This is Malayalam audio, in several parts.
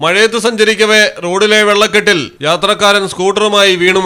മഴയത്ത് സഞ്ചരിക്കവേ റോഡിലെ വെള്ളക്കെട്ടിൽ യാത്രക്കാരൻ സ്കൂട്ടറുമായി വീണു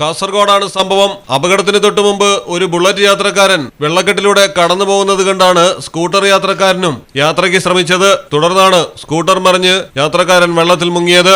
കാസർഗോഡാണ് സംഭവം. അപകടത്തിന് തൊട്ടു മുമ്പ് ഒരു ബുള്ളറ്റ് യാത്രക്കാരൻ വെള്ളക്കെട്ടിലൂടെ കടന്നു പോകുന്നത് കണ്ടാണ് സ്കൂട്ടർ യാത്രക്കാരനും യാത്രയ്ക്ക് ശ്രമിച്ചത്. തുടർന്നാണ് സ്കൂട്ടർ മറിഞ്ഞ് യാത്രക്കാരൻ വെള്ളത്തിൽ മുങ്ങിയത്.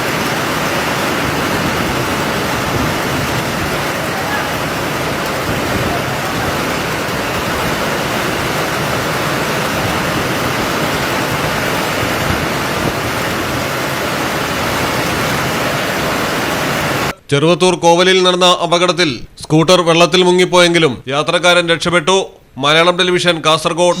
ചെറുവത്തൂർ കോവലിൽ നടന്ന അപകടത്തിൽ സ്കൂട്ടർ വെള്ളത്തിൽ മുങ്ങിപ്പോയെങ്കിലും യാത്രക്കാരൻ രക്ഷപ്പെട്ടു. Malayalam television Kasaragod.